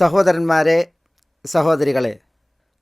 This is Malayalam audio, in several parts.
സഹോദരന്മാരെ സഹോദരികളെ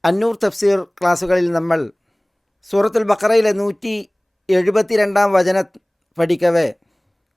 അന്നൂർ തഫ്സീർ ക്ലാസ്സുകളിൽ നമ്മൾ സൂറത്തുൽ ബക്കറയിലെ നൂറ്റി എഴുപത്തിരണ്ടാം വചന പഠിക്കവേ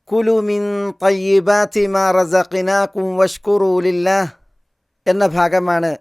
കുലുമിൻ മിൻ തയ്യിബാത്തി മാ റസഖിനാകും വഷ്കുറൂ ലില്ലാഹ് എന്ന ഭാഗമാണ്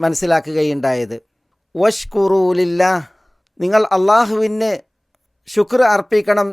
മനസ്സിലാക്കുകയുണ്ടായത്. വഷ്കുറൂലില്ല നിങ്ങൾ അള്ളാഹുവിന് ശുക്ർ അർപ്പിക്കണം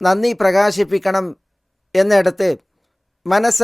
നന്ദി പ്രകാശിപ്പിക്കണം എന്നിടത്ത് മനസ്സ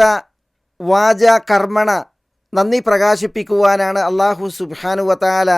വാച കർമ്മണ നന്ദി പ്രകാശിപ്പിക്കുവാനാണ് അള്ളാഹു സുബാനുവത്താല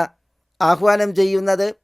ആഹ്വാനം ചെയ്യുന്നത്.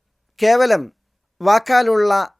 കേവലം വാക്കാലുള്ള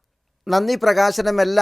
നന്ദി പ്രകാശനമല്ല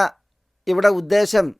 ഇവിടെ ഉദ്ദേശം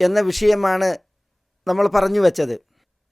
എന്ന വിഷയമാണ് നമ്മൾ പറഞ്ഞു വച്ചത്.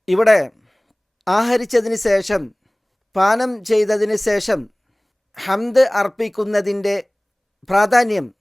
ഇവിടെ ആഹരിച്ചതിന് ശേഷം പാനം ചെയ്തതിന് ശേഷം ഹംദ് അർപ്പിക്കുന്നതിന്റെ പ്രാധാന്യം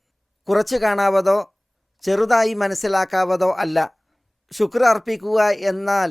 കുറച്ച് കാണാവതോ ചെറുതായി മനസ്സിലാക്കാവതോ അല്ല. ശുക്ർ അർപ്പിക്കുക എന്നാൽ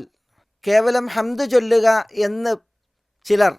കേവലം ഹംദ് ചൊല്ലുക എന്ന് ചിലർ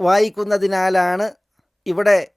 വായിക്കുന്നതിനാലാണ് ഇവിടെ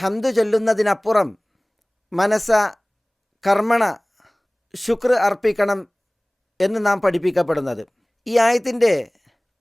ഹംദ് ചൊല്ലുന്നതിനപ്പുറം മനസ്സ കർമ്മണ ശുക്ർ അർപ്പിക്കണം എന്ന് നാം പഠിപ്പിക്കപ്പെടുന്നത്. ഈ ആയത്തിന്റെ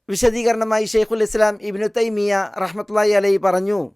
വിശദീകരണമായി ഷെയ്ഖുൽ ഇസ്ലാം ഇബ്നു തൈമിയ റഹ്മത്തുള്ളാഹി അലൈ പറഞ്ഞു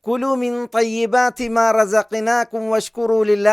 കുലു മിൻ തയ്യിബാത്തി മാ റസഖിന കും വഷ്കുറൂലില്ല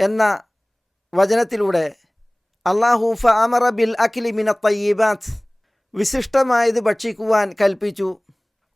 എന്ന വചനത്തിലൂടെ അള്ളാഹു ഫഅമറ ബിൽ അഖിലി മിന തയ്യിബാത്ത്. വിശിഷ്ടമായത് ഭക്ഷിക്കുവാൻ കൽപ്പിച്ചു.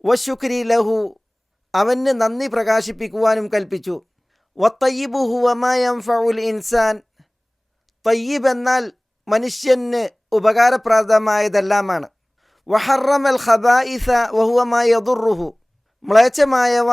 വശുക്രി ലഹു അവന് നന്ദി പ്രകാശിപ്പിക്കുവാനും കൽപ്പിച്ചു. വത്തയ്യിബു ഹുവമായം ഫൗൽ ഇൻസാൻ. തയ്യിബ് എന്നാൽ മനുഷ്യന് ഉപകാരപ്രദമായതെല്ലാമാണ്. വഹറമൽ ഖബായിസ വഹുവമായതുറുഹു മ്ലേച്ഛമായവ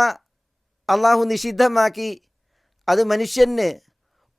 അള്ളാഹു നിഷിദ്ധമാക്കി. അത് മനുഷ്യന്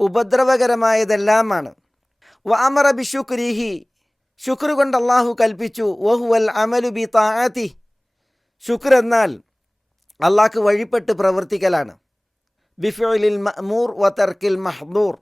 ഉപദ്രവകരമായതെല്ലാമാണ്. വ ബി ശുക്രിഹി ശുക്ർ കൊണ്ട് അള്ളാഹു കൽപ്പിച്ചു. വഹുവൽ അമലു ബി താഅത്തി ശുക്ർ എന്നാൽ അള്ളാഹ്ക്ക് വഴിപ്പെട്ട് പ്രവർത്തിക്കലാണ്. ബിഫുലിൽ മഹ്മൂർ വ തർക്കിൽ മഹ്ദൂർ.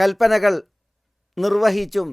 കൽപ്പനകൾ നിർവഹിച്ചും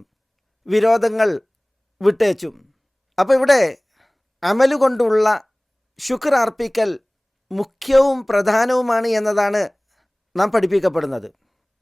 വിരോധങ്ങൾ വിട്ടേച്ചും. അപ്പോൾ ഇവിടെ അമലുകൊണ്ടുള്ള ശുക്ർ അർപ്പിക്കൽ മുഖ്യവും പ്രധാനവുമാണ് എന്നതാണ് നാം പഠിപ്പിക്കപ്പെടുന്നത്.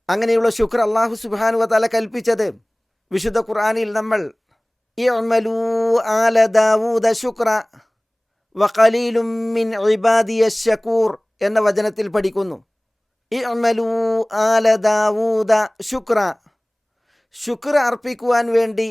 അങ്ങനെയുള്ള ശുക്ർ അള്ളാഹു സുബാനു തല കൽപ്പിച്ചത്. വിശുദ്ധ ഖുർആാനിൽ നമ്മൾ ദാവൂദ മിൻ ശക്കൂർ എന്ന വചനത്തിൽ പഠിക്കുന്നു. ഇഅ്മലൂ ദാവൂദ ശുക്ർ അർപ്പിക്കുവാൻ വേണ്ടി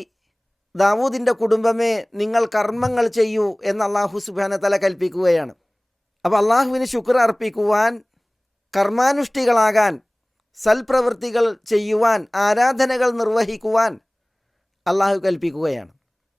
ദാവൂദിന്റെ കുടുംബമേ നിങ്ങൾ കർമ്മങ്ങൾ ചെയ്യൂ എന്ന് അള്ളാഹു സുബാന തല കൽപ്പിക്കുകയാണ്. അപ്പോൾ അള്ളാഹുവിന് ശുക്ർ അർപ്പിക്കുവാൻ കർമാനുഷ്ഠികളാകാൻ സൽപ്രവൃത്തികൾ ചെയ്യുവാൻ ആരാധനകൾ നിർവഹിക്കുവാൻ അള്ളാഹു കൽപ്പിക്കുകയാണ്.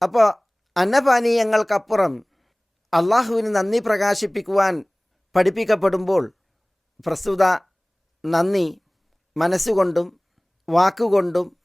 അപ്പോൾ അന്നപാനീയങ്ങൾക്കപ്പുറം അള്ളാഹുവിന് നന്ദി പ്രകാശിപ്പിക്കുവാൻ പഠിപ്പിക്കപ്പെടുമ്പോൾ പ്രസ്തുത നന്ദി മനസ്സുകൊണ്ടും വാക്കുകൊണ്ടും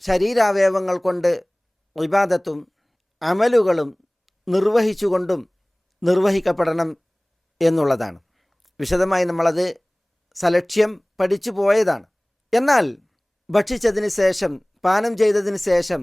ശരീരാവയവങ്ങൾ കൊണ്ട് വിവാദത്തും അമലുകളും നിർവഹിച്ചുകൊണ്ടും നിർവഹിക്കപ്പെടണം എന്നുള്ളതാണ്. വിശദമായി നമ്മളത് സലക്ഷ്യം പഠിച്ചു പോയതാണ്. എന്നാൽ ഭക്ഷിച്ചതിന് ശേഷം പാനം ചെയ്തതിന് ശേഷം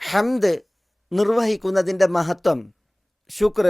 ഹംദ് നിർവഹിക്കുന്നതിന്റെ മഹത്വം ശുക്ർ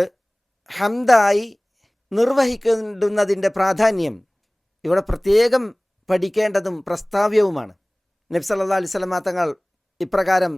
ഹംദായി നിർവഹിക്കുന്നതിന്റെ പ്രാധാന്യം ഇവിടെ പ്രത്യേകം പഠിക്കേണ്ടതും പ്രസ്താവ്യവുമാണ്. നബ്സല്ലാ അലിസ്ലമാ തങ്ങൾ ഇപ്രകാരം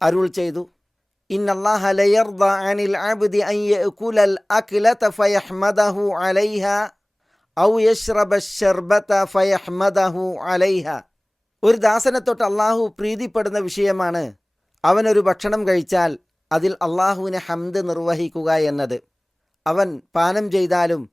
അരുൾ ചെയ്തു. ഇന്നല്ലാഹ ലയർദ അനിൽ അബ്ദി യഅകുലൽ അക്ലത ഫയഹ്മദഹു അലൈഹ ഔ യഷ്റബ ശർബത ഫയഹ്മദഹു അലൈഹ. ഒരു ദാസനെ തൊട്ട് അള്ളാഹു പ്രീതിപ്പെടുന്ന വിഷയമാണ് അവനൊരു ഭക്ഷണം കഴിച്ചാൽ അതിൽ അള്ളാഹുവിനെ ഹംദ് നിർവഹിക്കുക എന്നത്. അവൻ പാനം ചെയ്താലും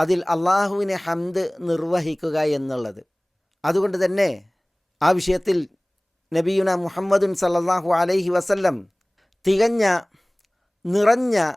അതിൽ അള്ളാഹുവിനെ ഹംദ് നിർവഹിക്കുക എന്നുള്ളത്. അതുകൊണ്ട് തന്നെ ആ വിഷയത്തിൽ നബിയുന മുഹമ്മദുൻ സല്ലാഹു അലൈഹി വസല്ലം തികഞ്ഞ നിറഞ്ഞ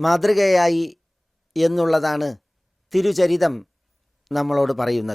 മാതൃകയായി എന്നുള്ളതാണ് തിരുചരിതം. നമ്മളോട് പറയുന്നത്.